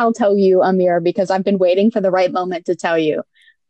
I'll tell you, Emir, because I've been waiting for the right moment to tell you.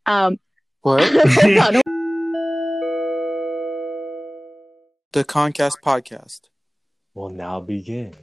Um, What? the Conncast podcast. will now begin.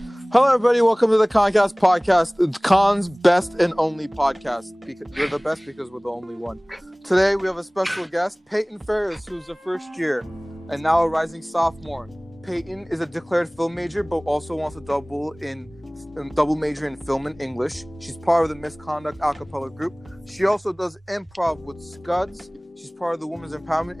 Hello, everybody. Welcome to the Conncast podcast. It's Conn's best and only podcast. Because we're the best because we're the only one. Today we have a special guest, Payton Ferris, who's a first year and now a rising sophomore. Peyton is a declared film major, but also wants to double in um, double major in film and English. She's part of the Miss Conduct a cappella group. She also does improv with Scuds. She's part of the Women's Empowerment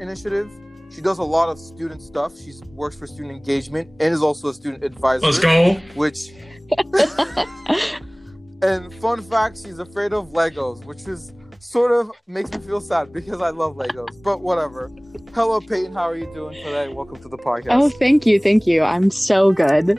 Initiative. She does a lot of student stuff. She works for student engagement and is also a student advisor. Let's go. Which and fun fact, she's afraid of Legos, which is sort of makes me feel sad because I love Legos. But whatever. Hello, Peyton. How are you doing today? Welcome to the podcast. Oh, thank you, thank you. I'm so good.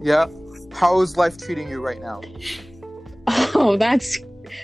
Yeah. How is life treating you right now? Oh, that's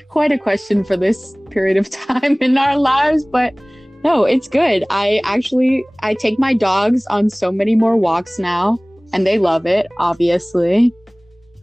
quite a question for this period of time in our lives, but no, it's good. I actually I take my dogs on so many more walks now, and they love it, obviously.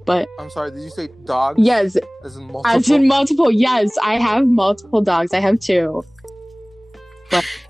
But I'm sorry. Did you say dogs? yes, As in multiple. as in multiple. Yes, I have multiple dogs. I have two.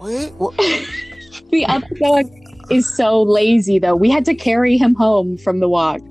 Wait. What? The other dog is so lazy though. We had to carry him home from the walk.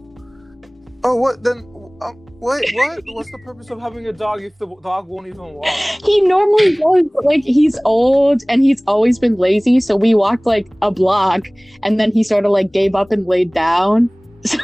Oh, what then? Um, wait. What? What's the purpose of having a dog if the dog won't even walk? He normally does, but like he's old and he's always been lazy. So we walked like a block, and then he sort of like gave up and laid down. So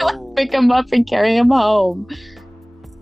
we had to, like, Oh. pick him up and carry him home.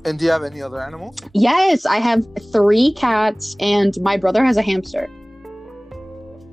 And do you have any other animals? Yes, I have three cats, and my brother has a hamster.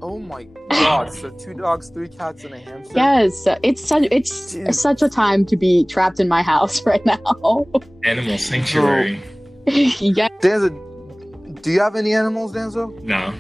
Oh my god! So two dogs, three cats, and a hamster. Yes, it's such it's Dude. such a time to be trapped in my house right now. Animal sanctuary. yeah, Danso, do you have any animals, Danso? No,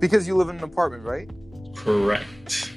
Because you live in an apartment, right? correct.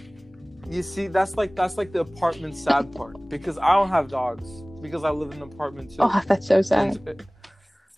You see, that's like that's like the apartment sad part. Because I don't have dogs because I live in an apartment too. oh, that's so sad. and,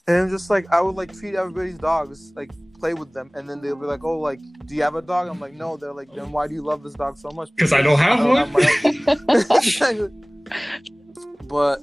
and I'm just like I would like treat everybody's dogs, like play with them, and then they'll be like, "Oh, like, do you have a dog?" I'm like, "No." They're like, "Then why do you love this dog so much?" Because I don't have one. my but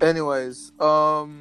anyways um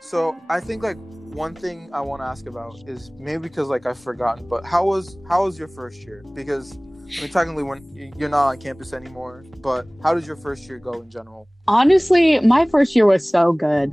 so i think like one thing i want to ask about is maybe because like i've forgotten but how was how was your first year because i mean technically when you're not on campus anymore but how did your first year go in general Honestly, my first year was so good.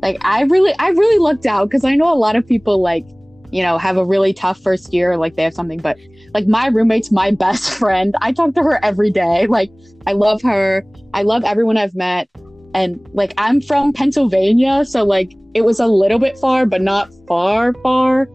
Like I really I really lucked out because I know a lot of people like, you know, have a really tough first year, like they have something, but like my roommate's my best friend. I talk to her every day. Like I love her. I love everyone I've met. And like I'm from Pennsylvania, so like it was a little bit far, but not far, far.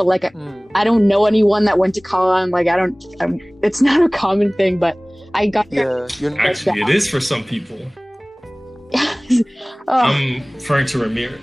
But like Hmm. I don't know anyone that went to Conn. Like I don't. Um, it's not a common thing, but I got. yeah you're Actually, it is for some people. oh, I'm referring to Ramir.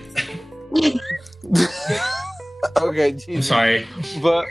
okay I'm sorry. but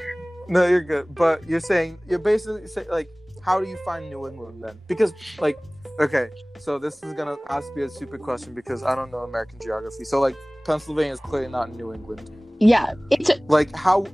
no you're good but you're saying you're basically say like how do you find new england then? Because like okay so this is gonna ask me a stupid question because i don't know american geography. So like pennsylvania is clearly not new england. Yeah, it's like how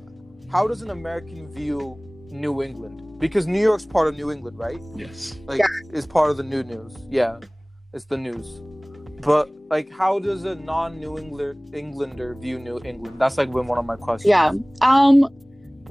how does an american view new england? Because new york's part of new england right? Yes. like is part of the new news. Yeah it's the news. But like how does a non-new englander englander view new england? That's like been one of my questions. Yeah. Um,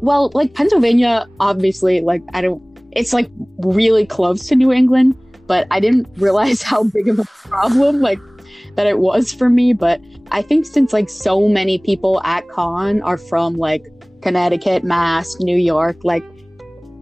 well, like Pennsylvania, obviously, like I don't. It's like really close to New England, but I didn't realize how big of a problem like that it was for me. But I think since like so many people at Conn are from like Connecticut, Mass, New York, like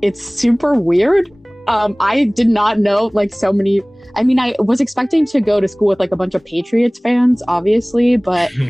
it's super weird. Um, I did not know like so many. I mean, I was expecting to go to school with like a bunch of Patriots fans, obviously, but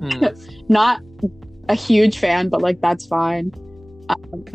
Hmm. not a huge fan, but like that's fine.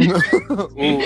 Ooh,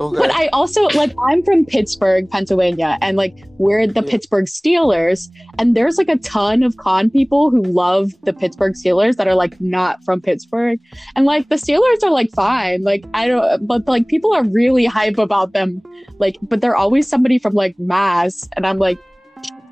okay. But I also like I'm from Pittsburgh, Pennsylvania, and like we're the Yeah. Pittsburgh Steelers, and there's like a ton of Conn people who love the Pittsburgh Steelers that are like not from Pittsburgh, and like the Steelers are like fine, like I don't, but like people are really hype about them, like but they're always somebody from like Mass, and I'm like,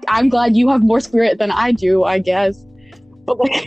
I'm glad you have more spirit than I do, I guess. But like,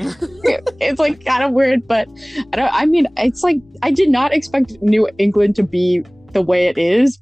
it's like kind of weird, but I don't. I mean, it's like I did not expect New England to be the way it is.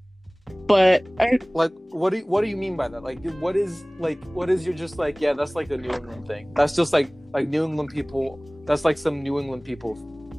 But I, Like, what do you, what do you mean by that? Like, what is like what is your just like yeah, that's like a New England thing. That's just like like New England people. That's like some New England people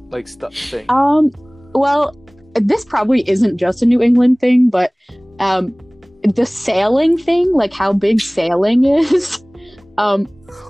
like stuff thing. um, well, this probably isn't just a New England thing, but um, the sailing thing, like how big sailing is. Um,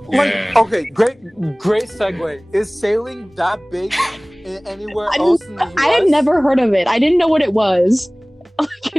Like, okay, great, great segue. Is sailing that big in anywhere I else in the US? I had never heard of it. I didn't know what it was.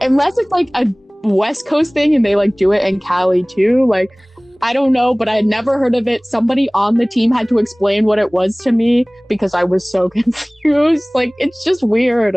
Unless it's like a West Coast thing and they like do it in Cali too. Like, I don't know, but I had never heard of it. Somebody on the team had to explain what it was to me because I was so confused. Like, it's just weird.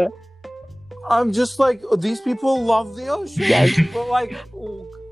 I'm just like these people love the ocean. Yes. but like,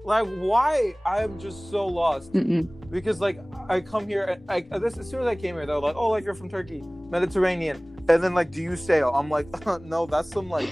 like why? I'm just so lost Mm-mm. because like I come here and I this as soon as I came here they're like, oh, like you're from Turkey, Mediterranean, and then like, do you sail? I'm like, no, that's some like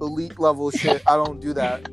elite level shit. I don't do that.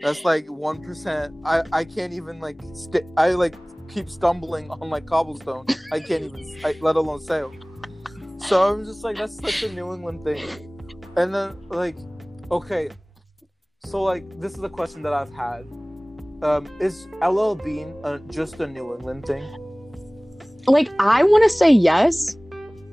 That's like one percent. I I can't even like st- I like keep stumbling on like cobblestone. I can't even I, let alone sail. So I'm just like that's such a New England thing. And then like okay, so like this is a question that I've had. Um, is LL Bean uh, just a New England thing? Like, I want to say yes.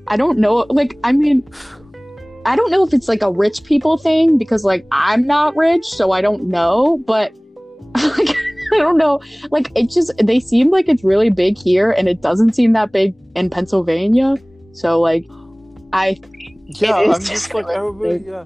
I don't know. Like, I mean, I don't know if it's like a rich people thing because, like, I'm not rich, so I don't know. But, like, I don't know. Like, it just, they seem like it's really big here and it doesn't seem that big in Pennsylvania. So, like, I, Yeah, I'm just just like everybody. Yeah,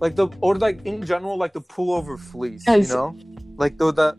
like the or like in general, like the pullover fleece. Yes. You know, like the that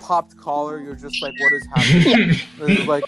popped collar. You're just like, what is happening? It's like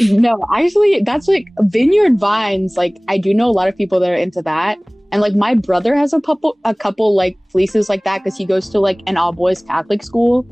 no, actually, that's like vineyard vines. Like, I do know a lot of people that are into that. And like my brother has a couple, a couple like fleeces like that because he goes to like an all boys Catholic school.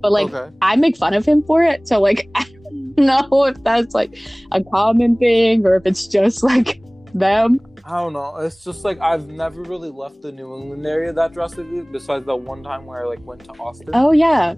But like okay. I make fun of him for it. So like I don't know if that's like a common thing or if it's just like them. I don't know. It's just like I've never really left the New England area that drastically. Besides that one time where I like went to Austin, Oh yeah.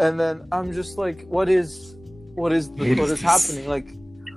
And then I'm just like, what is, what is, the, What is happening? Like,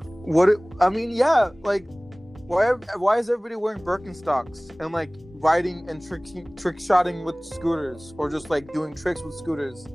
what? I mean, yeah, like, why? Why is everybody wearing Birkenstocks and like riding and trick trick shotting with scooters or just like doing tricks with scooters?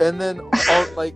And then all, like,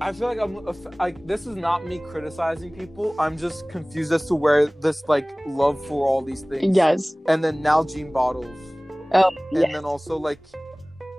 I feel like I'm like this is not me criticizing people. I'm just confused as to where this like love for all these things. Yes. And then Nalgene bottles. Oh And yeah. then also like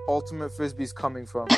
ultimate frisbees coming from.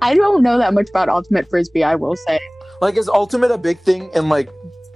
I don't know that much about ultimate frisbee. I will say. Like, is Ultimate a big thing in like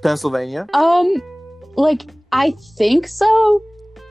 Pennsylvania? Um, like I think so.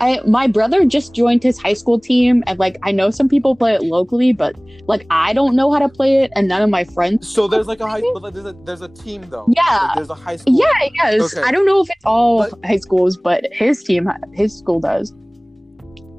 I my brother just joined his high school team, and like I know some people play it locally, but like I don't know how to play it, and none of my friends. So there's like a high, but like, there's a there's a team though. Yeah. Like, there's a high school. Yeah, I guess Okay. I don't know if it's all But- high schools, but his team, his school does.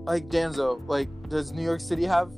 Like Danso, like does New York City have?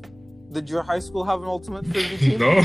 Did your high school have an Ultimate frisbee team? no.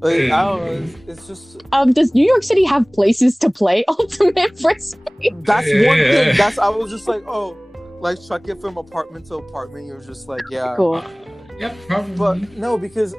Like, I don't know. It's, it's just Um, does New York City have places to play ultimate frisbee? that's Yeah. one thing. That's I was just like, oh, like chuck it from apartment to apartment. You're just like, yeah. Cool. Yep. probably. But no, because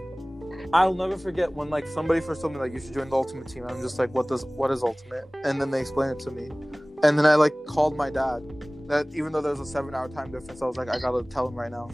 I'll never forget when like somebody first told me like you should join the ultimate team. I'm just like, what does what is ultimate? And then they explained it to me, and then I like called my dad. That even though there's a seven hour time difference, I was like, I gotta tell him right now.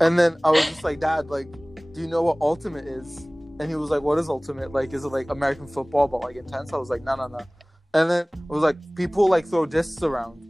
And then I was just like, Dad, like, do you know what ultimate is? And he was like, What is ultimate? Like, is it like American football but like intense? I was like, No, no, no. And then it was like people like throw discs around,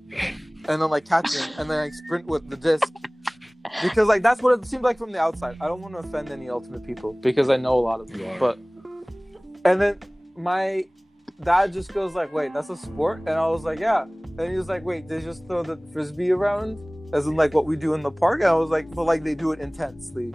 and then like catch them, and then like sprint with the disc because like that's what it seemed like from the outside. I don't want to offend any ultimate people because I know a lot of You them. But and then my dad just goes like, "Wait, that's a sport?" And I was like, "Yeah." And he was like, "Wait, they just throw the frisbee around as in like what we do in the park?" And I was like, "But like they do it intensely."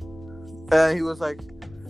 And he was like,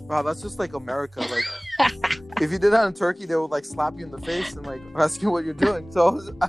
"Wow, that's just like America. Like if you did that in Turkey, they would like slap you in the face and like ask you what you're doing." So I, was, I,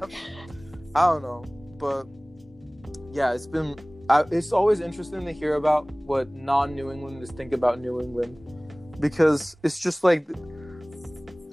I don't know, but yeah, it's been I, it's always interesting to hear about what non-New Englanders think about New England because it's just like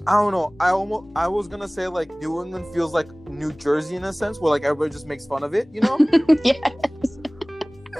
I don't know. I almost I was gonna say like New England feels like New Jersey in a sense, where like everybody just makes fun of it, you know. yeah.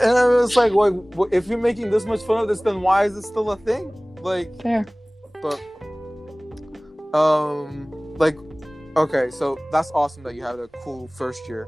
and I was like, well, if you're making this much fun of this, then why is it still a thing? Like, Fair. but um, like, okay, so that's awesome that you had a cool first year.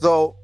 though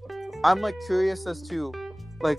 I'm like curious as to like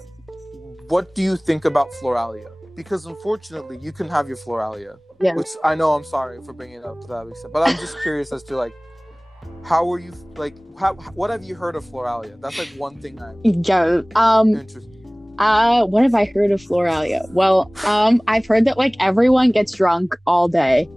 what do you think about Floralia? Because unfortunately, you can have your Floralia. Yeah. Which I know I'm sorry for bringing it up to that extent, but I'm just curious as to like how were you like how what have you heard of Floralia? That's like one thing I'm Yeah. Um. interested. Uh. What have I heard of Floralia? Well, um. I've heard that like everyone gets drunk all day.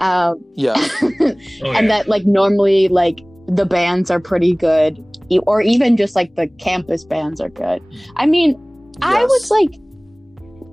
Um. Yeah. Oh, yeah. and that like normally like the bands are pretty good, e- or even just like the campus bands are good. I mean, I was like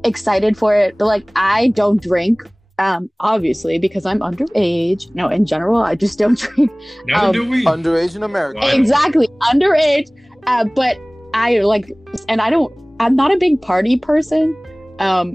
excited for it, but like I don't drink. Um, obviously because I'm underage. No, in general, I just don't drink. Neither um, do we. underage in America. Wow. exactly underage uh, but i like and i don't i'm not a big party person um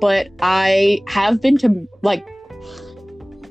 but i have been to like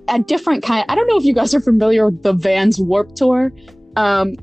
a different kind i don't know if you guys are familiar with the Vans Warped Tour um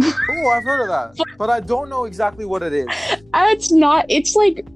Oh, I've heard of that, but I don't know exactly what it is. it's not it's like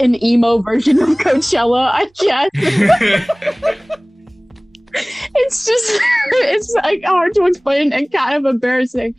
an emo version of coachella i guess. It's just it's like hard to explain and kind of embarrassing.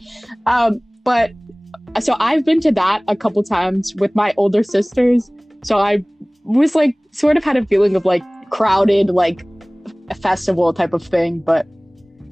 Um but so i've been to that a couple times with my older sisters. So i was like sort of had a feeling of like crowded like a festival type of thing but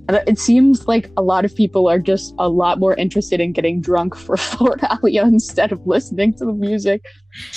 it seems like a lot of people are just a lot more interested in getting drunk for Floralia instead of listening to the music.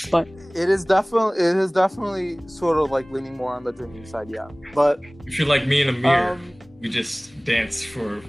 But it is definitely it is definitely sort of like leaning more on the drinking side, yeah. But if you're like me and Emir, um, we just dance for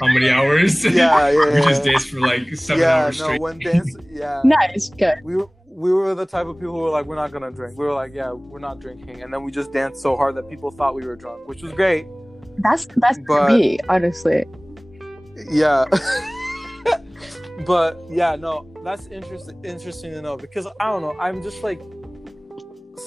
how many hours? yeah, yeah, we just yeah. dance for like seven yeah, hours no, straight. when dance, yeah. Nice, good. we were we were the type of people who were like, we're not gonna drink. We were like, yeah, we're not drinking, and then we just danced so hard that people thought we were drunk, which was great. That's the best But- me, honestly. Yeah, but yeah, no, that's interesting. Interesting to know because I don't know. I'm just like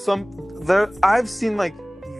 some there. I've seen like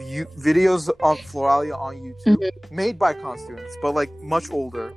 you, videos of Floralia on YouTube Mhm. made by Conn students, but like much older,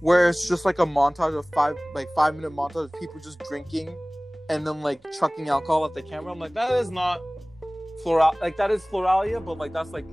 where it's just like a montage of five like five minute montage of people just drinking and then like chucking alcohol at the camera. I'm like, that is not Floral like that is Floralia, but like that's like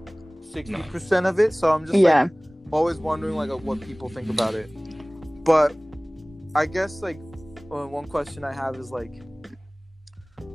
sixty percent of it. So I'm just like always wondering like what people think about it. But I guess like uh, one question I have is like,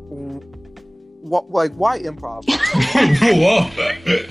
what like why improv?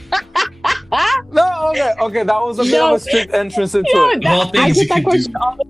No, okay, okay, that was a bit of No. a strict entrance into You know, it. All I things get you that can question do. all the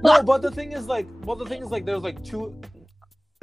No, but the thing is like, well, the thing is like, there's like two.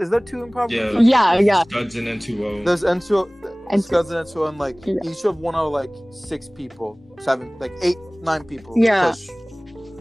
Is there two improv? Yeah. groups? Yeah, yeah. Scuds and N2O. There's N2, And Scuds and N2, and like Yeah. each of one are like six people, seven, like eight, nine people. Yeah. push.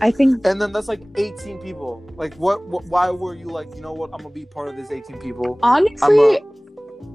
I think And then that's like 18 people. Like, what, what? Why were you like, you know what? I'm gonna be part of this 18 people. honestly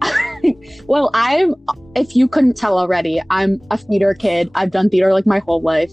well, I'm if you couldn't tell already, I'm a theater kid. I've done theater like my whole life.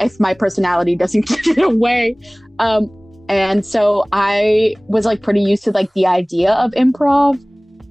If my personality doesn't give it away. Um and so I was like pretty used to like the idea of improv.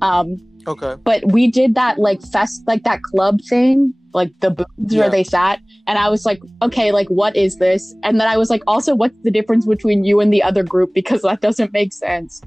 Um Okay. but we did that like fest like that club thing like the booths Yeah. where they sat and i was like okay like what is this and then i was like also what's the difference between you and the other group because that doesn't make sense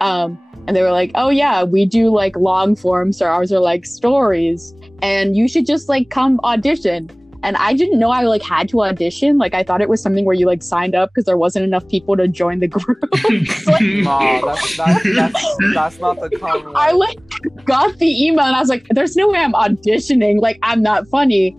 um and they were like oh yeah we do like long forms so ours are like stories and you should just like come audition and i didn't know i like had to audition like i thought it was something where you like signed up because there wasn't enough people to join the group Nah, that's that's, that's, that's not the common. I like got the email and I was like, "There's no way I'm auditioning. Like I'm not funny."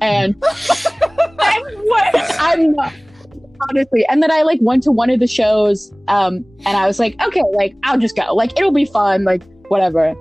And I'm what? I'm not honestly. And then I like went to one of the shows, um, and I was like, "Okay, like I'll just go. Like it'll be fun. Like whatever."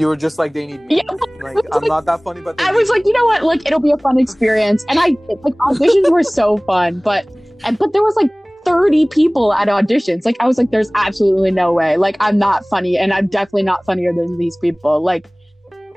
You were just like they need me. Yeah, Like I'm not that funny, but I was like, you know what? Like it'll be a fun experience. And I like auditions were so fun, but and but there was like 30 people at auditions. Like I was like, there's absolutely no way. Like I'm not funny, and I'm definitely not funnier than these people. Like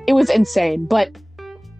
it was insane. But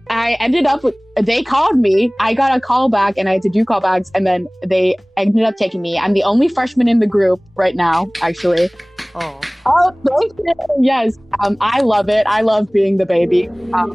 I ended up with they called me. I got a call back and I had to do callbacks, and then they ended up taking me. I'm the only freshman in the group right now, actually. Oh, Oh, thank you. Yes, um, I love it. I love being the baby um,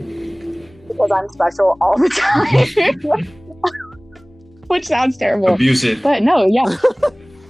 because I'm special all the time. Which sounds terrible, Abuse it. but no, yeah,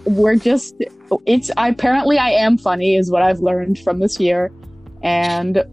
we're just. It's apparently I am funny, is what I've learned from this year, and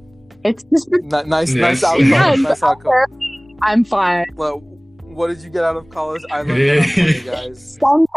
it's just N- nice, Yes. nice outcome. Yes. Nice outcome. I'm fine. Well, what did you get out of college? I learned that I'm funny, guys. Sometimes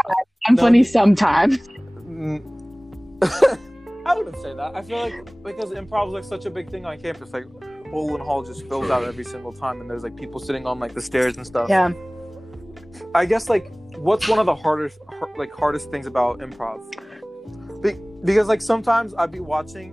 I'm No. funny sometimes. I wouldn't say that. I feel like because improv is like such a big thing on campus, like Olin Hall just fills out every single time, and there's like people sitting on like the stairs and stuff. Yeah. I guess like what's one of the hardest har- like hardest things about improv? Be- because like sometimes I'd be watching,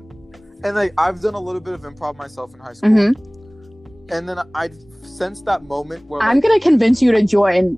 and like I've done a little bit of improv myself in high school, hmm and then I sense that moment where I'm gonna convince you to join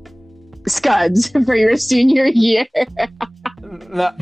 Scuds for your senior year. no,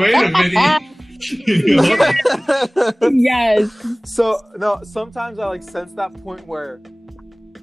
wait a minute. yes. so no, sometimes I like sense that point where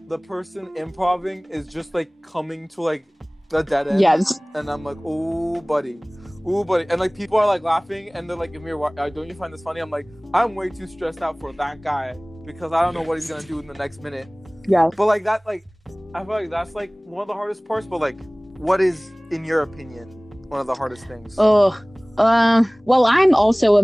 the person improving is just like coming to like the dead end. Yes. and I'm like, oh, buddy, ooh, buddy," and like people are like laughing, and they're like, "Emir, why, uh, don't you find this funny?" I'm like, "I'm way too stressed out for that guy because I don't know what he's gonna do in the next minute." Yeah. But like that, like I feel like that's like one of the hardest parts. But like, what is, in your opinion, one of the hardest things? Oh, well, I'm also a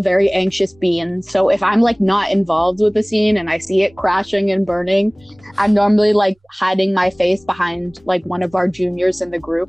very anxious being. So if I'm like not involved with the scene and I see it crashing and burning, I'm normally like hiding my face behind like one of our juniors in the group.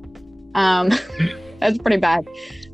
Um, that's pretty bad.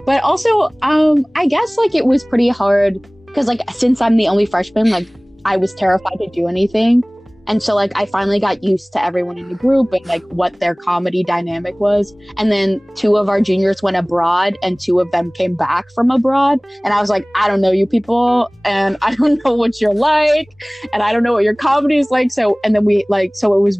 But also, um, I guess like it was pretty hard because like since I'm the only freshman, like I was terrified to do anything. And so like I finally got used to everyone in the group and like what their comedy dynamic was. And then two of our juniors went abroad and two of them came back from abroad. And I was like, I don't know you people and I don't know what you're like and I don't know what your comedy is like. So and then we like so it was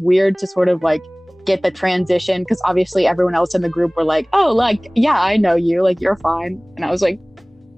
weird to sort of like get the transition because obviously everyone else in the group were like, Oh, like, yeah, I know you, like you're fine. And I was like,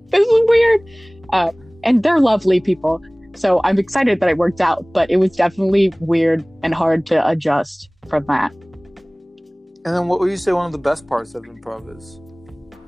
This is weird. Uh, and they're lovely people. So I'm excited that it worked out, but it was definitely weird and hard to adjust from that. And then, what would you say one of the best parts of improv is?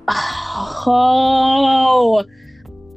Oh,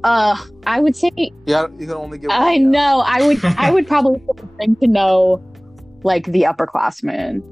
uh, I would say Yeah, you can only get. I know. I would. I would probably think to know, like the upperclassmen,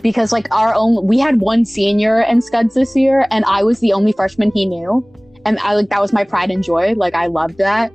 because like our own. We had one senior in Scuds this year, and I was the only freshman he knew, and I like that was my pride and joy. Like I loved that.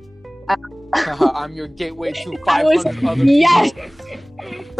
Yeah. I'm your gateway to I 500 was- other yes.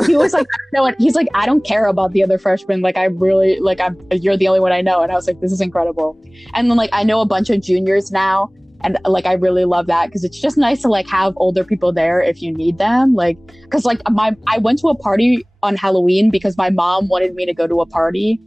He was like, no, he's like, I don't care about the other freshmen. Like I really like I'm. You're the only one I know, and I was like, this is incredible. And then like I know a bunch of juniors now. And like I really love that because it's just nice to like have older people there if you need them. Like because like my I went to a party on Halloween because my mom wanted me to go to a party.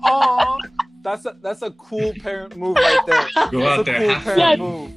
Aw, that's a that's a cool parent move right there. Go That's out a there, cool have parent Yeah. move.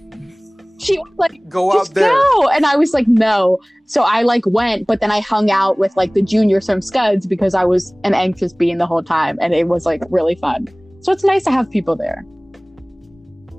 She was like, Go out just there. go, and I was like, no. So I like went, but then I hung out with like the juniors from Scuds because I was an anxious being the whole time, and it was like really fun. So it's nice to have people there.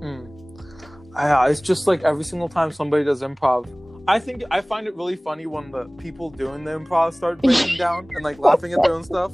Mm. Yeah, it's just like every single time somebody does improv. I think I find it really funny when the people doing the improv start breaking down and like laughing at their own stuff.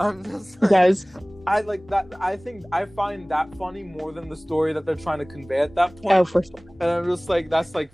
I'm just like, Guys, I like that. I think I find that funny more than the story that they're trying to convey at that point. oh for sure. And I'm just like, that's like,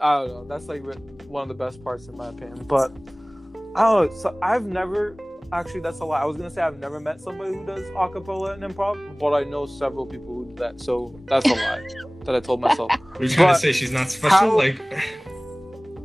I don't know. That's like one of the best parts in my opinion. But I don't know. So I've never actually. That's a lie. I was gonna say I've never met somebody who does acapella and improv, but I know several people who do that. So that's a lie that I told myself. We're trying But to say she's not special. how- Like,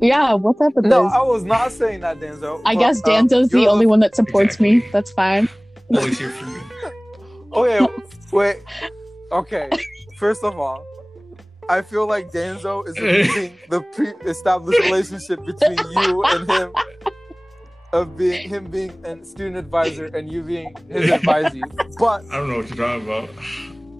Yeah, what's up with No, this? I was not saying that, Danso. I but, guess um, Danso's the you're only one that supports me. That's fine. always here for you. Okay, wait. Okay, first of all, I feel like Danso is abusing the pre-established relationship between you and him of being him being a student advisor and you being his advisee. But I don't know what you're talking about.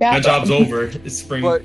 Yeah. My job's over. It's spring. but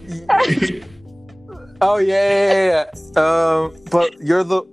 oh yeah, yeah, yeah, yeah. Um, but you're the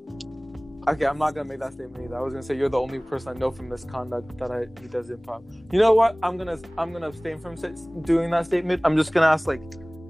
okay. I'm not gonna make that statement either. I was gonna say you're the only person I know from Miss Conduct that I he does improv. You know what? I'm gonna I'm gonna abstain from doing that statement. I'm just gonna ask like,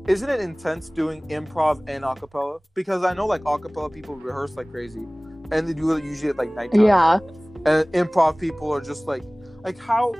isn't it intense doing improv and acapella? Because I know like acapella people rehearse like crazy, and they do it usually at like nighttime. Yeah. and improv people are just like like how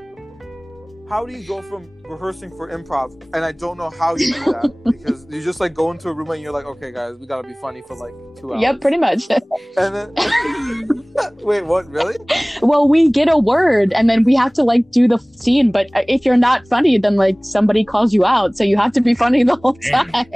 how do you go from rehearsing for improv? And i don't know how you do that because you just like go into a room and you're like okay guys we gotta be funny for like two hours. Yep, pretty much. and then wait what? Really? Well, we get a word and then we have to like do the scene, but uh, if you're not funny, then like somebody calls you out, so you have to be funny the whole time.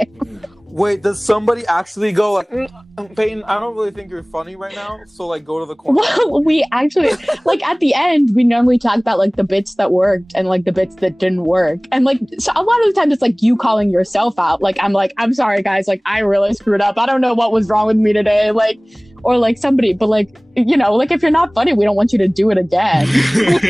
Wait, does somebody actually go like, "Mm, um, Payton? I don't really think you're funny right now, so like go to the corner. Well, we actually like at the end we normally talk about like the bits that worked and like the bits that didn't work. And like so a lot of the times it's like you calling yourself out. Like I'm like, I'm sorry guys, like I really screwed up. I don't know what was wrong with me today. Like or like somebody, but like you know, like if you're not funny, we don't want you to do it again.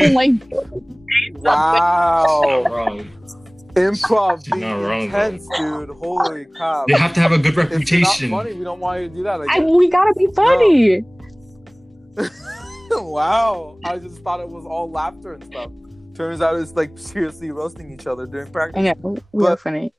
like Wow, Wrong. Improv being Not wrong, intense, dude. Holy crap! They have to have a good If you're not reputation. funny, we don't want you to do that. I, we gotta be funny. wow, I just thought it was all laughter and stuff. Turns out it's like seriously roasting each other during practice. know we are funny.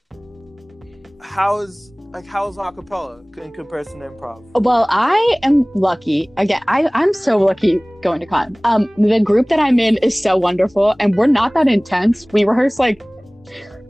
How is like how's acapella in comparison to improv? Well, I am lucky. Again, I, I'm so lucky going to Conn. Um, the group that I'm in is so wonderful, and we're not that intense. We rehearse like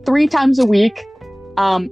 three times a week. Um,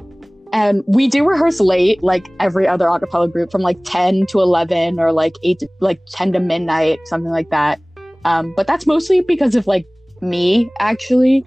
and we do rehearse late, like every other acapella group, from like 10 to 11 or like 8 to like 10 to midnight, something like that. Um, but that's mostly because of like me, actually.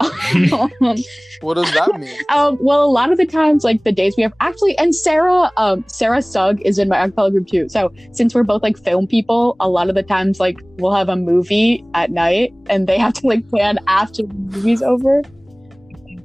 What does that mean? Um, well, a lot of the times, like the days we have actually, and Sarah, um, Sarah Sugg is in my acapella group too. So since we're both like film people, a lot of the times, like we'll have a movie at night, and they have to like plan after the movie's over.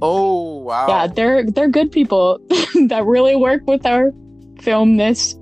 Oh wow! Yeah, they're they're good people that really work with our filmness.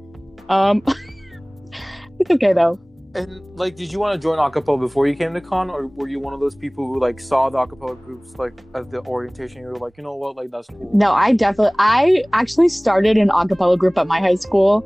Um, it's okay though. And like, did you want to join acapella before you came to Conn, or were you one of those people who like saw the acapella groups like at the orientation? You were like, you know what, like that's cool. No, I definitely, I actually started an acapella group at my high school.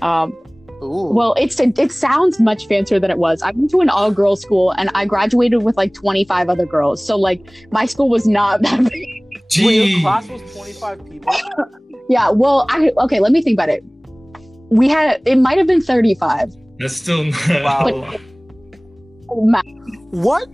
Um, Ooh. Well, it's it sounds much fancier than it was. I went to an all girls school and I graduated with like 25 other girls. So like my school was not that big. Wait, your Gee. class was twenty five people. Yeah, well, I okay, let me think about it. We had it might have been 35. That's still not. Wow. Ma- What?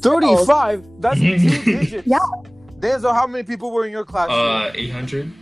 Thirty five? That's two digits. Yeah. Danso, how many people were in your class? Uh, 800?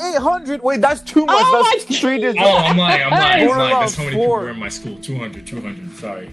Eight hundred. Wait, that's too much. Oh that's three digits. Oh, I'm lying. I'm lying. I'm lying. That's how many four. people were in my school. 200, 200. Sorry.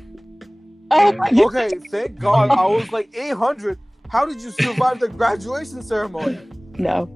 Oh my God. Okay, thank God. I was like eight hundred. How did you survive the graduation ceremony? No.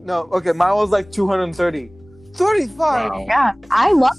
No, okay, mine was like two hundred and thirty. Thirty-five. Wow. Yeah, I love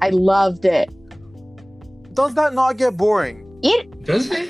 I loved it. Does that not get boring? It Does it?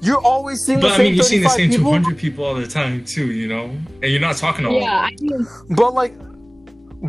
You're always seeing the But I mean, you're seeing the same people. 200 people all the time, too, you know? And you're not talking to all yeah, I of them. mean, But like,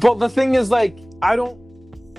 but the thing is, like, I don't,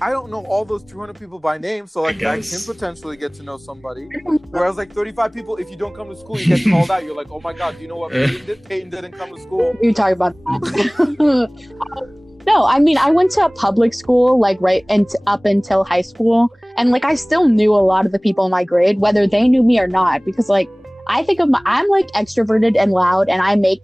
I don't know all those 200 people by name, so like, I, guess. can potentially get to know somebody. Whereas like 35 people, if you don't come to school, you get called out. You're like, oh my god, do you know what Payton did? Payton didn't come to school. you talk about that. Um, no, I mean, I went to a public school, like right and up until high school, and like I still knew a lot of the people in my grade, whether they knew me or not, because like I think of my, I'm like extroverted and loud, and I make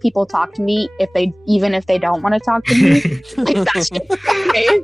people talk to me if they even if they don't want to talk to me. like that's just okay.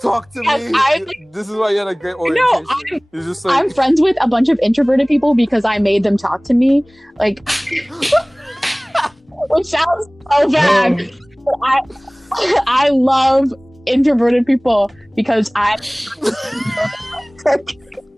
Talk to Yes, me. I- this is why you had a great No, orientation. I'm just like, I'm friends with a bunch of introverted people because I made them talk to me, like, which sounds so bad. Um, I I love introverted people because I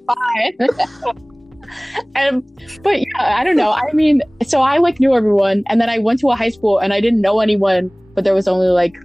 fine. and but yeah, I don't know. I mean, so I like knew everyone, and then I went to a high school and I didn't know anyone, but there was only like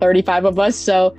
thirty five of us, so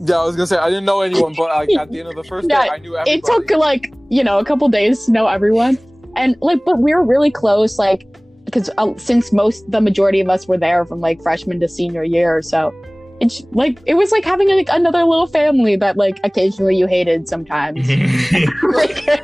yeah, I was gonna say I didn't know anyone, but like at the end of the first Yeah, day, I knew everybody. it took like you know a couple days to know everyone and like but we were really close like because uh, since most the majority of us were there from like freshman to senior year so it's like it was like having like another little family that like occasionally you hated sometimes like,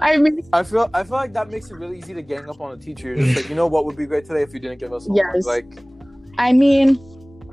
i mean I feel I feel like that makes it really easy to gang up on a teacher. Just like, you know what would be great today if you didn't give us homework. Yes. Like, i mean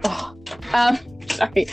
ugh, um sorry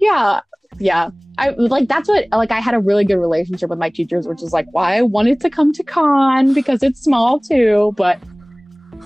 yeah yeah i like that's what like i had a really good relationship with my teachers which is like why i wanted to come to Conn because it's small too but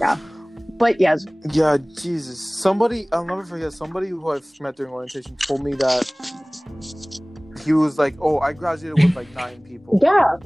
yeah but yes yeah, Jesus. Somebody I'll never forget. Somebody who I've met during orientation told me that he was like, "Oh, I graduated with like nine people," yeah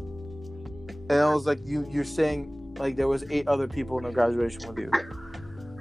and I was like, "You you're saying like there was eight other people in the graduation with you."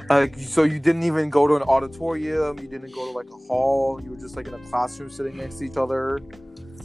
Like, so you didn't even go to an auditorium. You didn't go to like a hall. You were just like in a classroom sitting next to each other.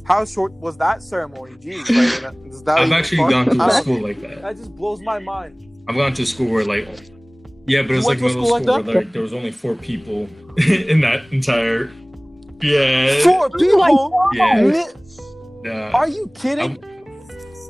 How short was that ceremony? Jeez, like, that I've actually fun? gone to a school like that. That just blows my mind. I've gone to a school where like, yeah, but it was like went one of those school schools like where like, there was only four people in that entire. Yeah. Four people. Yeah. Yeah. Are you kidding?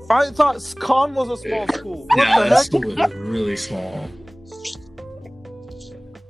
I thought Conn was a small school. What yeah, the that heck? school was really small.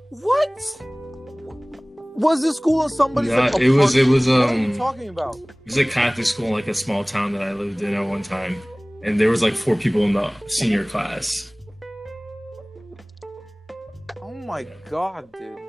What? Was this school in somebody's Yeah, like, it was- it apartment? was, What are you um, talking about? It was a Catholic school in like a small town that I lived in at one time, and there was like four people in the senior class. Oh my god, dude.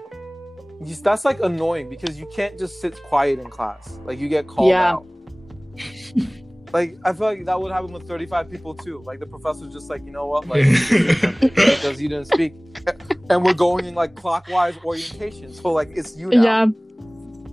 You- That's like annoying because you can't just sit quiet in class. Like you get called Yeah. out. like I feel like that would happen with 35 people too. Like the professor's just like, you know what, like because you didn't speak, and we're going in like clockwise orientation. So like it's you now. Yeah.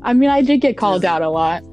I mean, I did get called out a lot.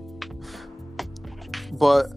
But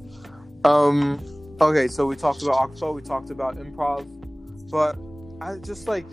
um okay, so we talked about Oxford, we talked about improv, but I just like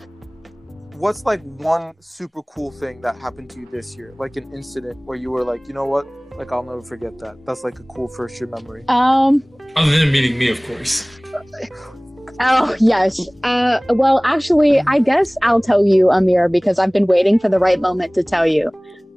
what's like one super cool thing that happened to you this year? Like an incident where you were like, you know what? Like I'll never forget that. That's like a cool first year memory. Um. Other than meeting me, of course. Oh yes. Uh. Well, actually, I guess I'll tell you, Emir, because I've been waiting for the right moment to tell you.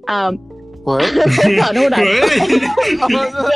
Um. What? no, no, no.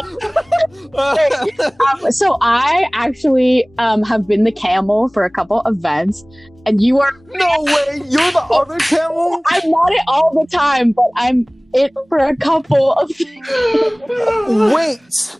Um, so I actually um have been the camel for a couple events, and you are. no way! You're the other camel? I'm not it all the time, but I'm it for a couple of. Wait!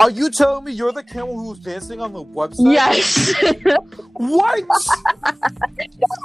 Are you telling me you're the camel who's dancing on the website? yes. What?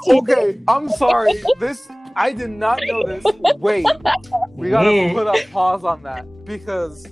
okay, I'm sorry. This I did not know this. Wait, we gotta Whoa. put a pause on that because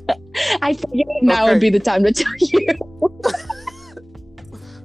I figured now Okay. would be the time to tell you.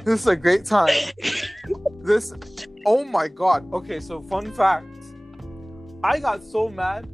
this is a great time. This, oh my god. Okay, so fun fact, I got so mad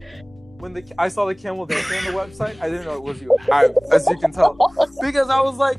when the I saw the camel dancing on the website. I didn't know it was you, I, as you can tell, because I was like.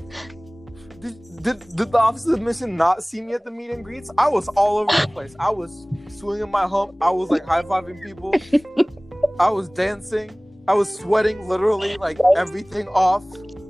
Did, did, did the office of admission not see me at the meet and greets? I was all over the place. I was swinging my hump. I was like high fiving people. I was dancing. I was sweating literally like everything off.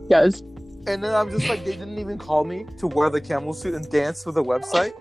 Yes. And then I'm just like, they didn't even call me to wear the camel suit and dance for the website.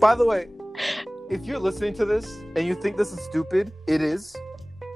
By the way, if you're listening to this and you think this is stupid, it is.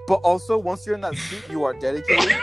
But also, once you're in that seat, you are dedicated.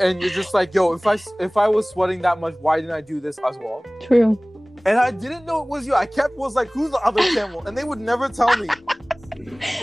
and you're just like, yo, if I if I was sweating that much, why didn't I do this as well? True. And I didn't know it was you. I kept was like, who's the other camel? And they would never tell me.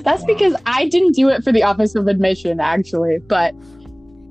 That's because I didn't do it for the Office of Admission, actually. But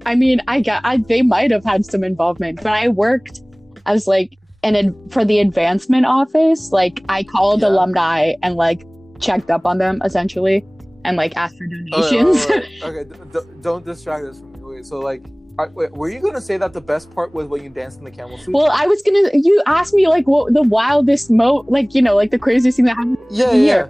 I mean, I got I, they might have had some involvement, but I worked as like an ad, for the advancement office. Like I called Yeah. alumni and like checked up on them essentially, and like asked for oh, Okay, donations. wait. Okay, d- d- don't distract us from me. Wait, so like, I, wait, were you gonna say that the best part was when you danced in the camel suit? well, I was gonna. You asked me like what the wildest mo, like you know, like the craziest thing that happened. yeah, here.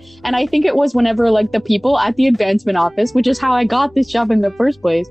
yeah. And I think it was whenever like the people at the advancement office, which is how I got this job in the first place,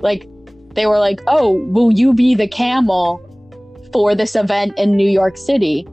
like they were like, "Oh, will you be the camel for this event in New York City?"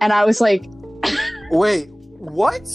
And I was like, Wait, what?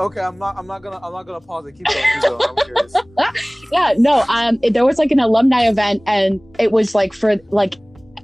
Okay, I'm not. I'm not gonna. I'm not gonna pause it. Keep going. Keep going. I'm curious. "Yeah, no." Um, it- there was like an alumni event, and it was like for like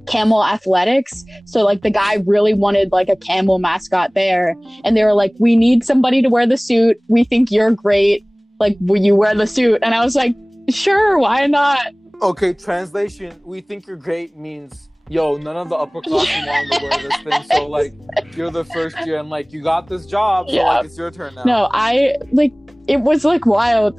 camel athletics. So like the guy really wanted like a camel mascot there, and they were like, "We need somebody to wear the suit. We think you're great. Like, will you wear the suit?" And I was like, "Sure, why not?" Okay, translation. We think you're great means. Yo, none of the upperclassmen wanted to wear this thing, so like, you're the first year, and like, you got this job, so Yeah. like, it's your turn now. No, I like it was like wild.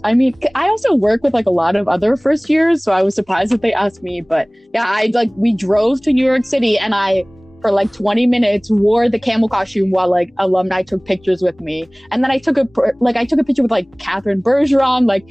I mean, I also work with like a lot of other first years, so I was surprised that they asked me. But yeah, I like we drove to New York City and I for like 20 minutes wore the camel costume while like alumni took pictures with me. And then I took a like I took a picture with like Katherine Bergeron, like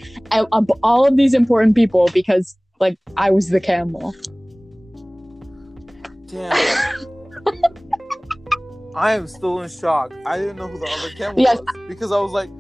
all of these important people because like I was the camel. Damn. I am still in shock. I didn't know who the other camel Yes. was because I was like,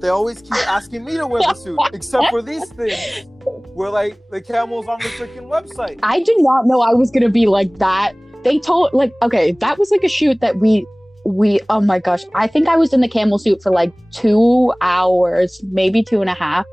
they always keep asking me to wear the suit, except for these things, where like the camel's on the freaking website. I did not know I was gonna be like that. They told like okay, that was like a shoot that we we oh my gosh, I think I was in the camel suit for like two hours, maybe two and a half.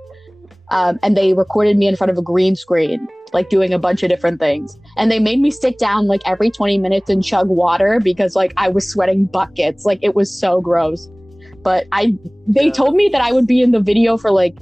Um, and they recorded me in front of a green screen, like doing a bunch of different things. And they made me sit down like every 20 minutes and chug water because like I was sweating buckets. Like it was so gross. But I, they Yeah. told me that I would be in the video for like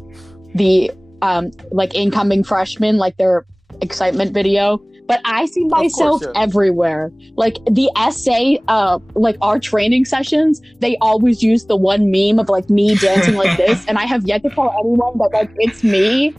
the um like incoming freshmen, like their excitement video. But I see course, myself yeah. everywhere. Like the SA, uh, like our training sessions, they always use the one meme of like me dancing like this, and I have yet to tell anyone that like it's me.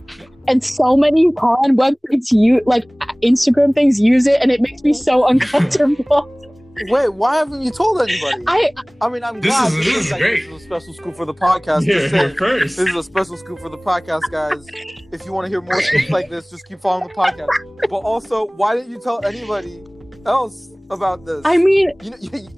And so many Conn websites use like Instagram things use it, and it makes me so uncomfortable. Wait, why haven't you told anybody? I I mean, I'm This glad is- this is like, great. This is a special scoop for the podcast. Yeah, Just saying, first. This is a special scoop for the podcast, guys. If you want to hear more scoops like this, just keep following the podcast. But also, why didn't you tell anybody else about this? I mean, you, know, you,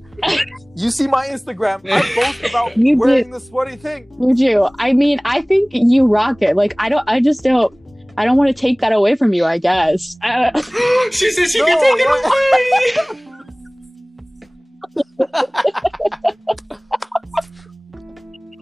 you see my Instagram. I post about You wearing the sweaty thing. you do. I mean, I think you rock it. Like I don't. I just don't. I don't want to take that away from you. I guess. Uh, she said she No, can take it away.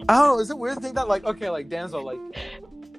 I don't know. Is it weird to think that, like, okay, like Danso, like,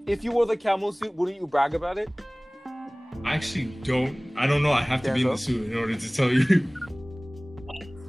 if you wore the camel suit, wouldn't you brag about it? I actually don't. I don't know. I have to be in the suit in order to tell you.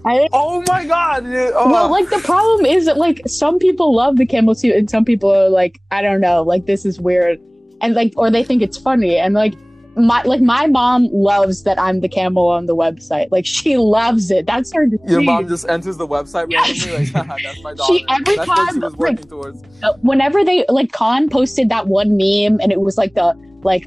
I, Oh my god! Oh. well, like the problem is that like some people love the camel suit, and some people are like, I don't know, like this is weird, and like, or they think it's funny, and like. My like my mom loves that I'm the camel on the website. Like she loves it. That's her. Your mom just enters the website Yes. randomly, like, that's my daughter. She- every that's what she time, was working towards. Uh, whenever they like Conn posted that one meme and it was like the like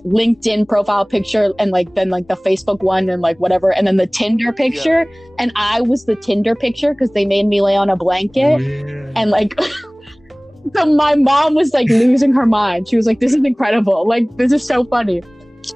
LinkedIn profile picture and like then like the Facebook one and like whatever and then the Tinder picture and I was the Tinder picture because they made me lay on a blanket yeah. and like so my mom was like losing her mind. She was like, "This is incredible! Like this is so funny."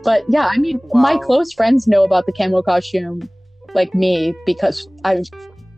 But yeah, I mean, my close friends know about the camo costume, like me, because I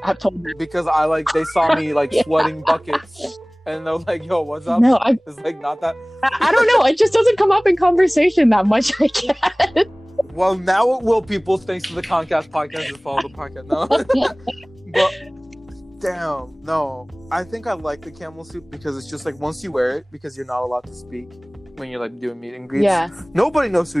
have told them. Because I like they saw me like Yeah. sweating buckets, and they're like, "Yo, what's up?" No, I, It's like not that. I I don't know. It just doesn't come up in conversation that much. I guess. Well, now it will, people. Thanks to the Conncast podcast, just follow the podcast. No, but damn, no. I think I like the camel suit because it's just like once you wear it, because you're not allowed to speak when you're like doing meet and greets. yeah, Nobody knows who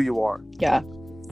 you are. yeah.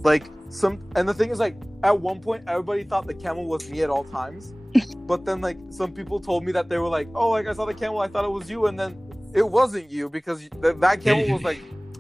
Like some, and the thing is, like at one point, everybody thought the camel was me at all times. but then, like some people told me that they were like, "Oh, like I saw the camel, I thought it was you," and then it wasn't you because th- that camel was like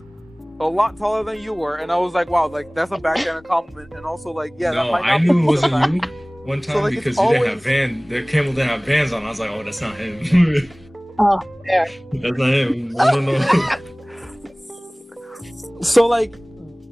a lot taller than you were, and I was like, "Wow, like that's a backhanded compliment." And also, like, yeah, that no, might I knew it wasn't you one time So, like, because you didn't have van. The camel didn't have vans on. I was like, oh, that's not him. Oh, there. that's not him. No, no, no. So like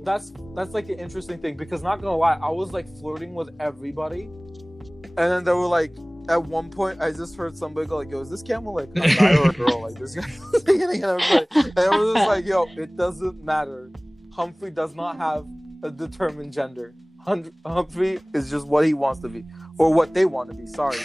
that's that's like an interesting thing because not gonna lie, I was like flirting with everybody, and then they were like, at one point, I just heard somebody go like, "Yo, is this camel like a guy or a girl?" Like this guy, and everybody- and I was just like, "Yo, it doesn't matter. Humphrey does not have a determined gender. Hun- Humphrey is just what he wants to be or what they want to be. Sorry,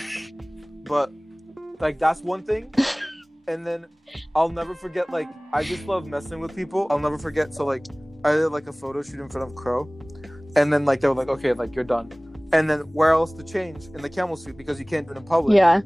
but like that's one thing." And then I'll never forget. Like I just love messing with people. I'll never forget. So like I did like a photo shoot in front of Cro, and then like they were like, okay, like you're done. And then where else to change in the camel suit because you can't do it in public. Yeah,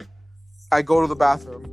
I go to the bathroom,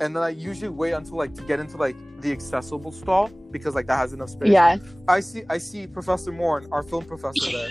and then I usually wait until like to get into like the accessible stall because like that has enough space. yeah. I see I see Professor Morin, our film professor there.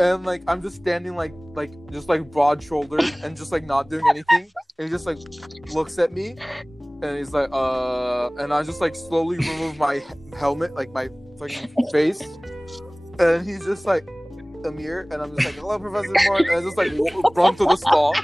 And like I'm just standing like like just like broad shouldered and just like not doing anything. And he just like looks at me and he's like, uh and I just like slowly remove my helmet, like my fucking face. And he's just like Emir, and I'm just like, hello, Professor Morin, and I just like run to the stall.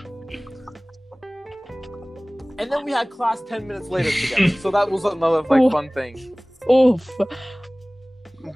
And then we had class ten minutes later together. So that was another like fun thing. Oof.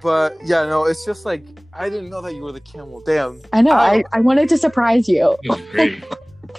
But yeah, no, it's just like I didn't know that you were the camel. Damn. I know. Ow. I, I wanted to surprise you. Great.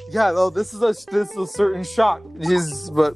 Yeah, no, this is a this is a certain shock. Jesus, but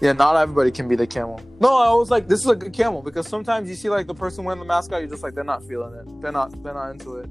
yeah, not everybody can be the camel. No, I was like, this is a good camel because sometimes you see like the person wearing the mascot, you're just like, they're not feeling it. They're not. They're not into it.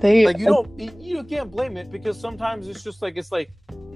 They Like you don't. You you can't blame it because sometimes it's just like it's like.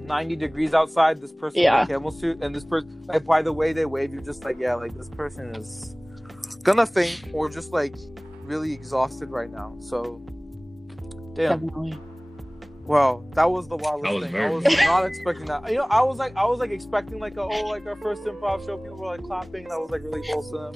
90 degrees outside this person Yeah. in a camel suit and this person like by the way they wave you're just like yeah like this person is gonna faint or just like really exhausted right now so damn definitely. Wow, that was the wildest That was thing. I was wild. not expecting that. You know, I was like, I was like expecting like a, oh, like our first improv show, people were like clapping. That was like really wholesome.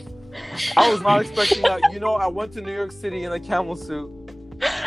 I was not expecting that. You know, I went to New York City in a camel suit,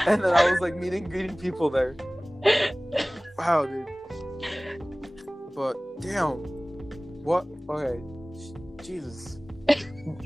and then I was like meeting, greeting people there. Wow, dude. But damn, what? Okay, Jesus.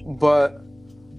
But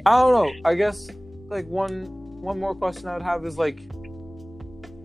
I don't know. I guess like one one more question I would have is like,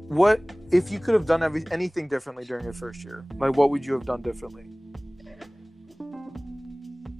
what if you could have done every anything differently during your first year? Like, what would you have done differently?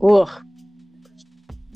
Ugh.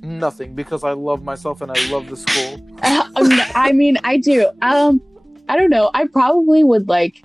Nothing, because I love myself and I love the school. Um, I mean, I do. Um, I don't know. I probably would like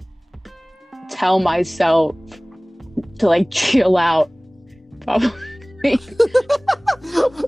tell myself to like chill out. Probably.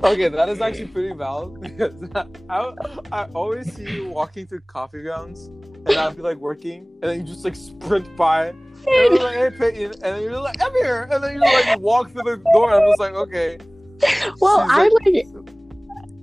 okay, that is actually pretty valid I, I always see you walking through coffee grounds and I'd be like working and then you just like sprint by and I'm like, hey Payton, and then you're like, I'm here, and then you like walk through the door. and I'm just like, okay. well, She's I like.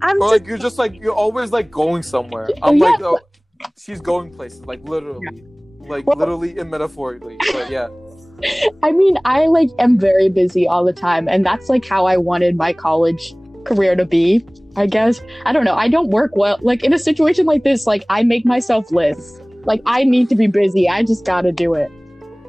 I'm Or just like you're just like you're always like going somewhere. I'm Yeah, like, oh, she's going places, like literally, like Well- literally and metaphorically. But yeah, I mean, I like am very busy all the time, and that's like how I wanted my college career to be. I guess I don't know. I don't work well. Like in a situation like this, like I make myself lists. Like I need to be busy. I just gotta do it.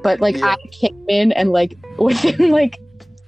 But like Yeah. I came in and like within like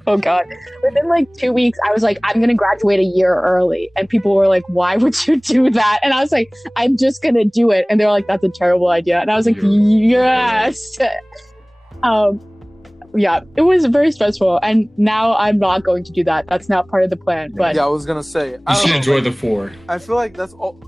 oh god within like two weeks I was like I'm gonna graduate a year early, and people were like, why would you do that? And I was like, I'm just gonna do it, and they were like, that's a terrible idea, and I was like, yes. Um, yeah, it was very stressful, and now I'm not going to do that. That's not part of the plan. But yeah, I was gonna say. I You don't should know, enjoy like, the four. I feel like that's all.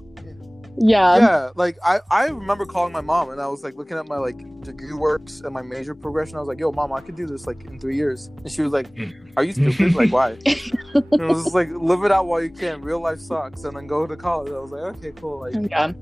yeah, yeah, like I, I remember calling my mom and I was like looking at my like degree works and my major progression. I was like, "Yo, mom, I could do this like in three years." And she was like, Mm. "Are you stupid? like, why?" and it was just like, "Live it out while you can. Real life sucks." And then go to college. I was like, "Okay, cool." Like, yeah.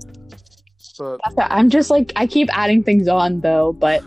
but I'm just like I keep adding things on though, but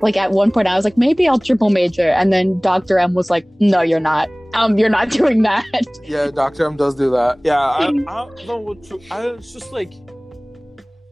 like at one point I was like maybe I'll triple major, and then Dr. M was like, no, you're not. Um, you're not doing that. yeah, Doctor M does do that. Yeah, I, I don't know what. To, I it's just like.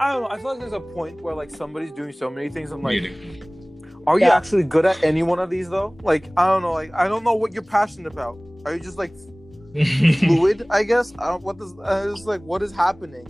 I don't know. I feel like there's a point where like somebody's doing so many things. I'm like, are you Yeah. actually good at any one of these though? Like, I don't know. Like, I don't know what you're passionate about. Are you just like fluid? I guess. I don't. What does? Uh, it's like what is happening?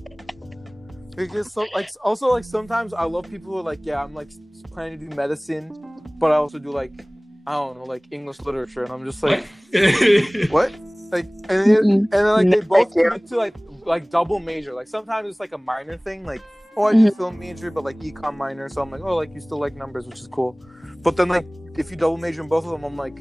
Because so like also like sometimes I love people who are like yeah I'm like planning to do medicine, but I also do like I don't know like English literature and I'm just like what like and then, Mm-mm. and then like they both thank commit to like like double major like sometimes it's like a minor thing like oh I do Mhm. film major but like econ minor so I'm like oh like you still like numbers which is cool but then like if you double major in both of them I'm like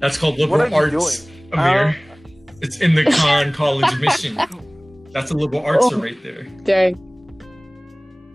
That's called What liberal are you arts, Emir. It's in the Conn college admission. That's a liberal arts Oh. right there. Dang.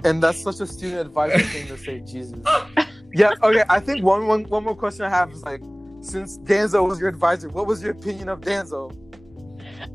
And that's such a student advisor thing to say, Jesus. Yeah, okay. I think one, one one more question I have is like, since Danso was your advisor, what was your opinion of Danso?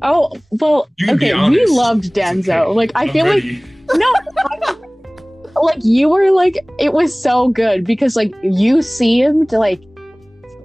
Oh well, You can be okay. We loved Danso. Okay. Like I I'm feel like ready. no like you were like it was so good because like you seemed like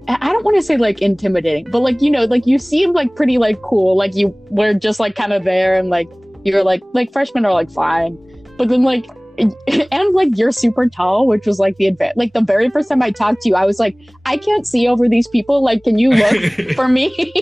I don't want to say like intimidating, but like you know, like you seemed like pretty like cool. Like you were just like kind of there and like you're like like freshmen are like fine. But then like and like you're super tall, which was like the advantage. Like the very first time I talked to you, I was like, I can't see over these people. Like, can you look for me?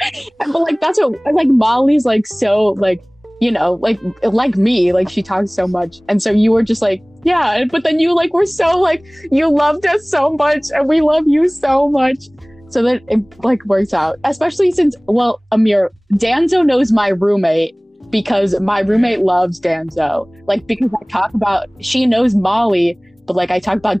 but like that's what like Molly's like so like you know like like me like she talks so much and so you were just like yeah but then you like were so like you loved us so much and we love you so much. So that it like works out especially since well Emir Danso knows my roommate because my roommate loves Danso. Like because I talk about she knows Molly but like I talk about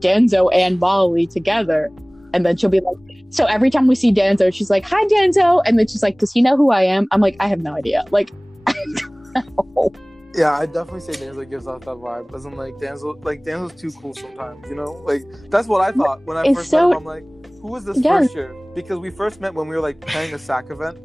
Danso and Molly together. And then she'll be like so every time we see Danso, she's like, "Hi, Danso," and then she's like, "Does he know who I am?" I'm like, "I have no idea." Like, Yeah, I definitely say Danso gives off that vibe. As I'm like Danso, like Danso's too cool sometimes. You know, like that's what I thought when I It's first so- met him. I'm like, who is this Yeah. first year? Because we first met when we were like planning a SAC event,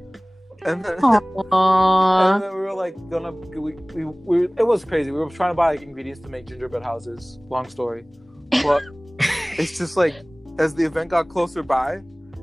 and then. And then we were like gonna we, we, we it was crazy. We were trying to buy like ingredients to make gingerbread houses. Long story. But it's just like as the event got closer by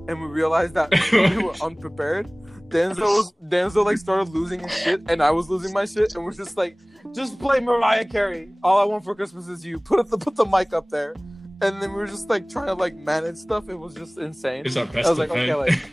and we realized that we were unprepared, Denzel was Denzel like started losing his shit, and I was losing my shit, and we're just like, just play Mariah Carey. All I want for Christmas is you. Put the put the mic up there, and then we were just like trying to like manage stuff. It was just insane. It's our best I was like, event. okay, like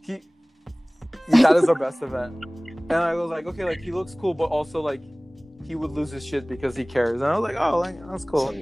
he, that is our best event. And I was like, okay, like he looks cool, but also like he would lose his shit because he cares. And I was like, oh, like that's cool.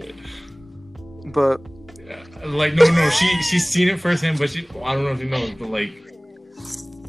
But Yeah, like no, no, she she's seen it firsthand, but she I don't know if you know, but like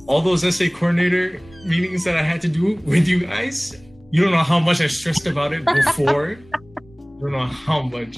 all those SA coordinator meetings that I had to do with you guys, you don't know how much I stressed about it before. you don't know how much.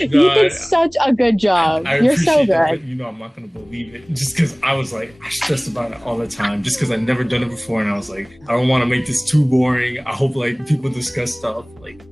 you did such a good job. I You're so good. but you know I'm not gonna believe it just because I was like I stressed about it all the time just because I've never done it before and I was like I don't want to make this too boring. I hope like people discuss stuff like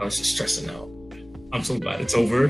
I was just stressing out. I'm so glad it's over.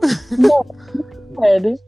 Good.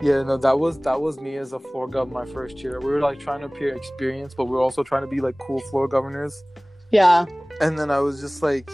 Yeah, no, that was that was me as a floor gov my first year. We were like trying to appear experienced, but we were also trying to be like cool floor governors. Yeah. And then I was just like,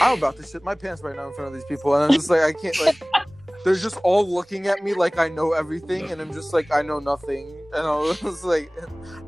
I'm about to shit my pants right now in front of these people, and I'm just like, I can't like. They're just all looking at me like I know everything, and I'm just like I know nothing. And I was like,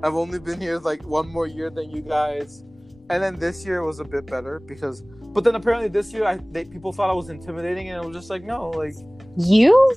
I've only been here like one more year than you guys. And then this year was a bit better because, but then apparently this year, I they, people thought I was intimidating, and I was just like, no, like You?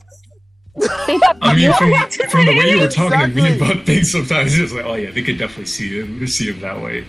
They thought I mean, from, from the way you were talking to me Exactly. about things, sometimes it's like, oh yeah, they could definitely see him, see him that way.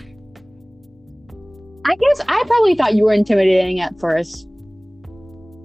I guess I probably thought you were intimidating at first.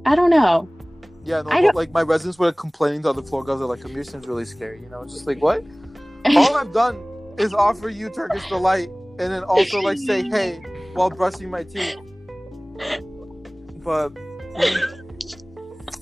I don't know. yeah, no, I don't- like my residents were complaining to other floor guys, they're like, Emir seems really scary, you know, it's just like what? all I've done is offer you Turkish delight and then also like say hey while brushing my teeth. But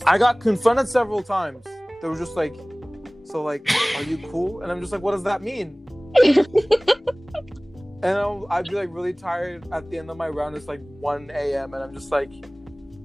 I got confronted several times. They were just like, so like, are you cool? And I'm just like, what does that mean? And I'll, I'd be like really tired at the end of my round. It's like 1 a.m. and I'm just like,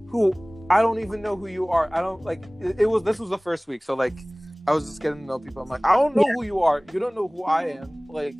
who? I don't even know who you are. I don't like. It, it was this was the first week, so like, I was just getting to know people. I'm like, I don't know who you are. You don't know who I am. Like,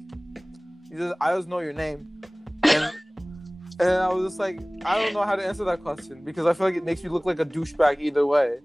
you just, I just know your name. And and I was just like, I don't know how to answer that question because I feel like it makes me look like a douchebag either way.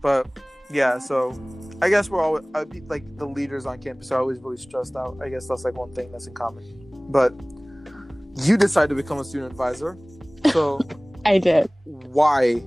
But yeah, so I guess we're all like the leaders on campus are always really stressed out. I guess that's like one thing that's in common. But you decided to become a student advisor, so I did. why?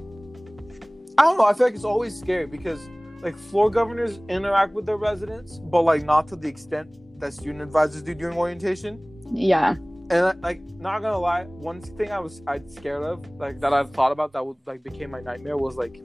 I don't know. I feel like it's always scary because like floor governors interact with their residents, but like not to the extent that student advisors do during orientation. Yeah. And like, not gonna lie, one thing I was I'd scared of, like that I've thought about that would like became my nightmare was like,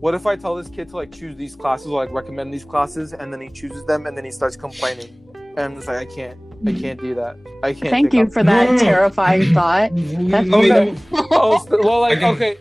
what if I tell this kid to like choose these classes or like recommend these classes, and then he chooses them, and then he starts complaining, and I'm just like, I can't, I can't do that. I can't. Thank take you on- for that No, terrifying thought. That's Okay. oh, st- well, like I can- okay,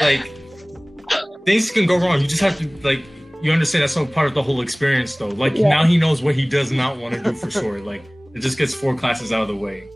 like things can go wrong. You just have to like you understand that's all part of the whole experience though. Like Yeah. now he knows what he does not want to do for sure. Like it just gets four classes out of the way.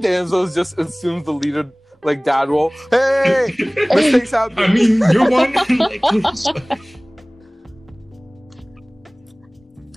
Danso just assumes the leader like dad role. Hey, mistakes happen. I mean, you're one.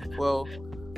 well,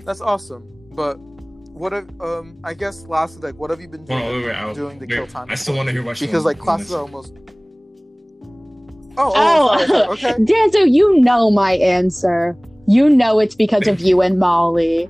that's awesome. But what have um? I guess lastly, like, what have you been doing? on, wait, wait, I'll- Doing the wait, kill time. I still want to hear what because like classes are almost. Oh, oh, Oh, sorry, sorry. okay. Danso, you know my answer. You know it's because of you and Molly.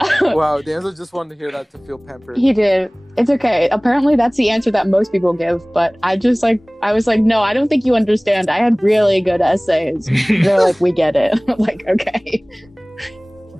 Wow, Danso just wanted to hear that to feel pampered. he did. It's okay. Apparently, that's the answer that most people give. But I just like, I was like, no, I don't think you understand. I had really good SAs. They're like, we get it. I'm like, okay.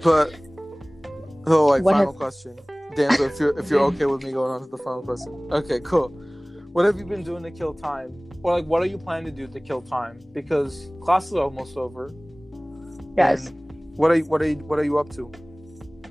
But oh, like What final question, Danso, if you're if you're okay with me going on to the final question. Okay, cool. What have you been doing to kill time, or like what are you planning to do to kill time? Because class is almost over. Yes. What are you, what are you, what are you up to?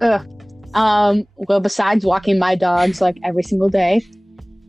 Um, well, besides walking my dogs like every single day,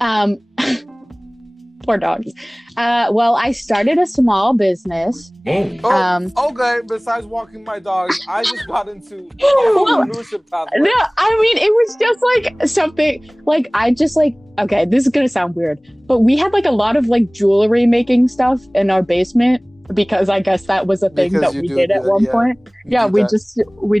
um, poor dogs. Uh, well, I started a small business. Whoa. Oh, Um, okay. Besides walking my dogs, I just got into Well, entrepreneurship pathway. No, I mean it was just like something like I just like okay, this is gonna sound weird, but we had like a lot of like jewelry making stuff in our basement because I guess that was a thing Because that we did at that, one yeah. point. You Yeah, we that. just we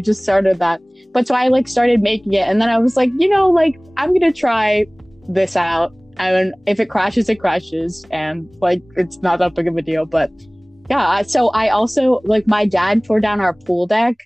just started that. But so I like started making it and then I was like, you know, like I'm gonna try this out. and if it crashes, it crashes, and like it's not that big of a deal. But yeah, so I also like my dad tore down our pool deck,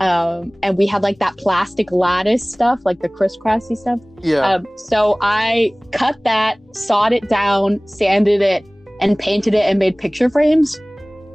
um, and we had like that plastic lattice stuff, like the crisscrossy stuff. Yeah. Um, so I cut that, sawed it down, sanded it, and painted it, and made picture frames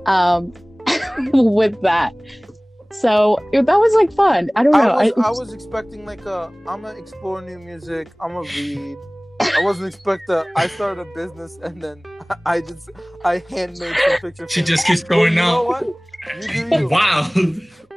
um, with that. So that was like fun. I don't know. I was, I- I was expecting like a I'm gonna explore new music. I'm gonna read. I wasn't expecting. a I started a business and then I just I handmade some picture. Frames. She just keeps Well, going you know what? You do you. Wow.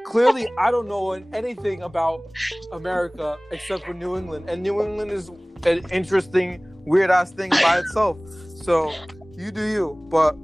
Clearly, I don't know anything about America except for New England, and New England is an interesting, weird ass thing by itself. So you do you. But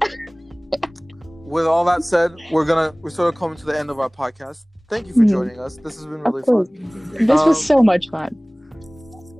with all that said, we're gonna we're sort of coming to the end of our podcast. Thank you for Mhm. joining us. This has been really fun. this Um, was so much fun.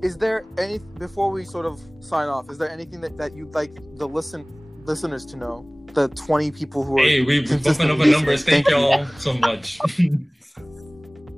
Is there any before we sort of sign off? Is there anything that, that you'd like the listen listeners to know? The twenty people who are Hey, we've opened up the listeners. numbers. Thank Thank you. y'all so much.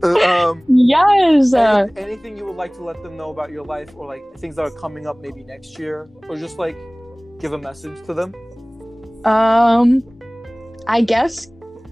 Uh, um, Yes. Uh, anything you would like to let them know about your life, or like things that are coming up maybe next year, or just like give a message to them? um, I guess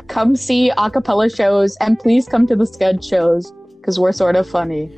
come see acapella shows and please come to the Scud shows because we're sort of funny.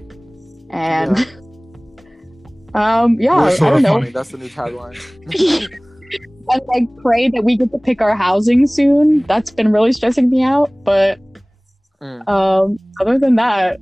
And um, yeah, We're I don't of know. funny. That's the new tagline. and like pray that we get to pick our housing soon. That's been really stressing me out. But Mm. um, other than that,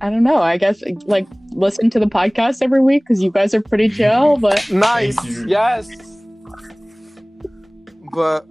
I don't know. I guess like listen to the podcast every week because you guys are pretty chill. But Nice. Yes. But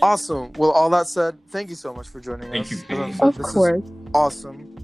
awesome. Well, all that said, thank you so much for joining Thank us. you, As I Payton. said, of this is course, awesome.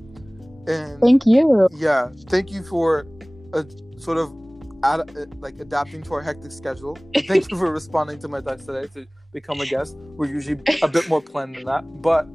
And thank you. yeah, thank you for a sort of ad- uh, like adapting to our hectic schedule. Thank you for responding to my text today to become a guest. We're usually a bit more planned than that, but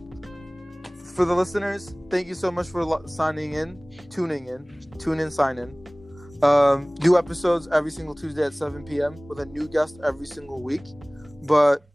for the listeners, thank you so much for lo- signing in, tuning in, tune in, sign in. Um, new episodes every single Tuesday at 7 p.m. with a new guest every single week. But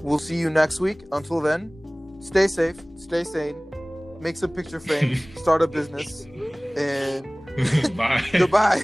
we'll see you next week. Until then, stay safe, stay sane, make some picture frames, start a business, and goodbye.